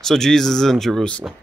So Jesus is in Jerusalem.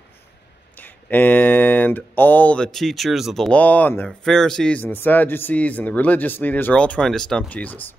And all the teachers of the law and the Pharisees and the Sadducees and the religious leaders are all trying to stump Jesus.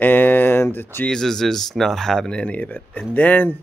And Jesus is not having any of it. And then,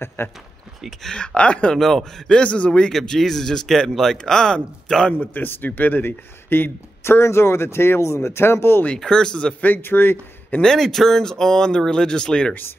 I don't know, this is a week of Jesus just getting like, ah, I'm done with this stupidity. He turns over the tables in the temple, he curses a fig tree, and then he turns on the religious leaders.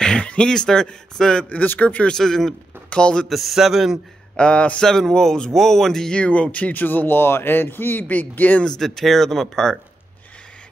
And he starts, so the scripture says, and calls it the seven uh, seven woes. Woe unto you, O teachers of the law. And he begins to tear them apart.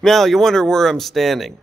Now, you wonder where I'm standing.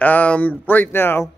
Um, right now,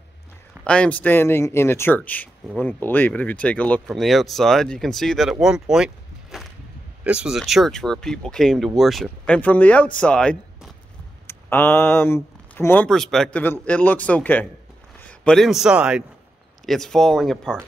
I am standing in a church. You wouldn't believe it if you take a look from the outside. You can see that at one point, this was a church where people came to worship. And from the outside, um, from one perspective, it, it looks okay. But inside, it's falling apart.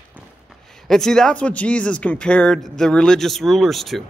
And see, that's what Jesus compared the religious rulers to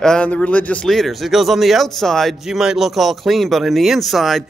and the religious leaders. It goes on the outside, you might look all clean, but on the inside,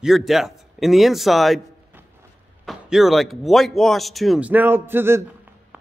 you're death. In the inside, you're like whitewashed tombs. Now, to the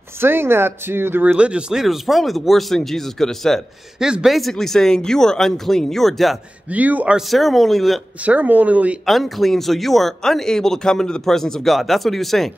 saying that to the religious leaders is probably the worst thing Jesus could have said. He's basically saying, you are unclean. You are death. You are ceremonially, ceremonially unclean, so you are unable to come into the presence of God. That's what he was saying.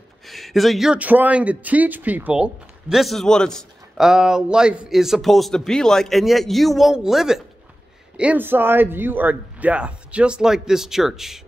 He said, you're trying to teach people this is what its uh, life is supposed to be like, and yet you won't live it. Inside, you are death, just like this church.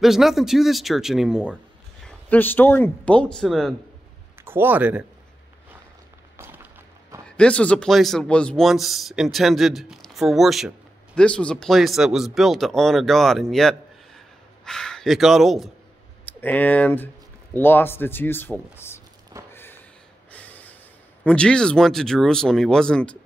There's nothing to this church anymore. They're storing boats in a quad in it. This was a place that was once intended for worship. This was a place that was built to honor God, and yet it got old and lost its usefulness. When Jesus went to Jerusalem, he wasn't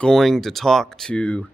going to talk to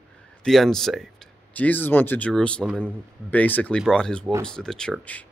the unsaved. Jesus went to Jerusalem and basically brought his woes to the church.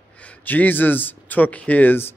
Jesus took his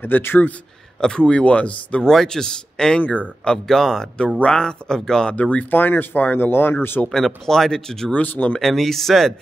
the truth of who he was, the righteous anger of God, the wrath of God, the refiner's fire and the launderer's soap, and applied it to Jerusalem. And he said,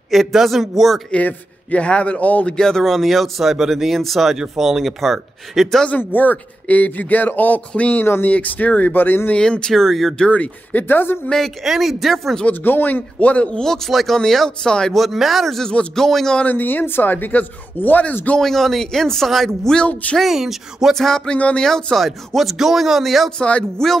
it doesn't work if you have it all together on the outside, but on the inside you're falling apart. It doesn't work if you get all clean on the exterior, but in the interior you're dirty. It doesn't make any difference what's going, what it looks like on the outside. What matters is what's going on in the inside, because what is going on the inside will change what's happening on the outside. What's going on the outside will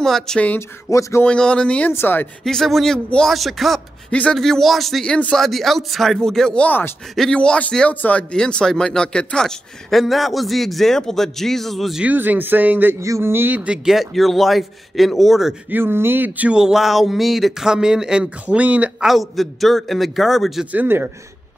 not change what's going on in the inside. He said, when you wash a cup, he said, if you wash the inside, the outside will get washed. If you wash the outside, the inside might not get touched. And that was the example that Jesus was using, saying that you need to get your life in order. You need to allow me to come in and clean out the dirt and the garbage that's in there.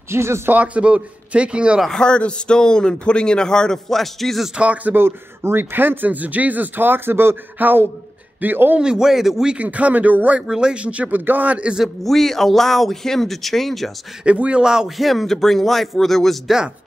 Jesus talks about taking out a heart of stone and putting in a heart of flesh. Jesus talks about repentance. Jesus talks about how the only way that we can come into a right relationship with God is if we allow Him to change us, if we allow Him to bring life where there was death.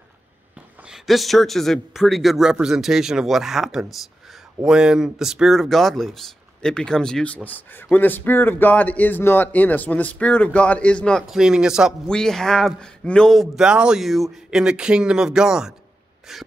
This church is a pretty good representation of what happens when the Spirit of God leaves. It becomes useless. When the Spirit of God is not in us, when the Spirit of God is not cleaning us up, we have no value in the kingdom of God.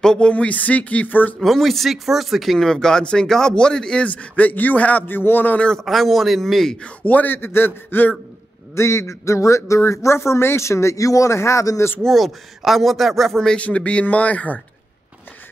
But when we seek ye first, when we seek first the kingdom of God and saying, God, what it is that you have, do you want on earth, I want in me. What it, the, the, the, the, the reformation that you want to have in this world, I want that reformation to be in my heart.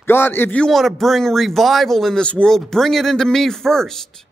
God, if you want to bring revival in this world, bring it into me first.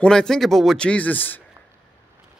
When I think about what Jesus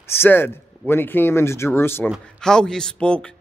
said when he came into Jerusalem, how he spoke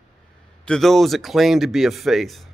to those that claim to be of faith.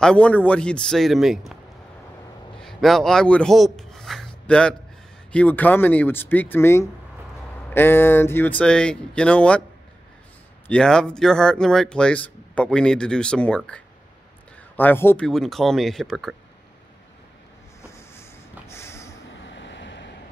I wonder what he'd say to me. Now, I would hope that he would come and he would speak to me and he would say, you know what? You have your heart in the right place, but we need to do some work. I hope he wouldn't call me a hypocrite.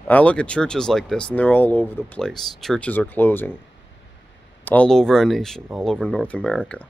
I look at churches like this and they're all over the place. Churches are closing all over our nation, all over North America.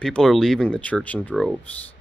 People are leaving the church in droves.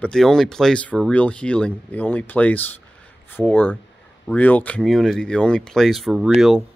But the only place for real healing, the only place for real community, the only place for real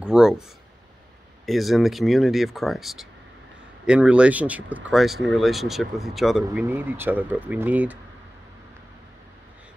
growth is in the community of Christ. in relationship with Christ, in relationship with each other. We need each other, but we need,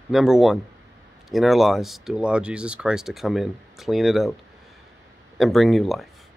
number one, in our lives to allow Jesus Christ to come in, clean it out, and bring new life.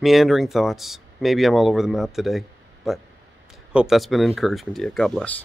Meandering thoughts. Maybe I'm all over the map today, but hope that's been encouragement to you. God bless.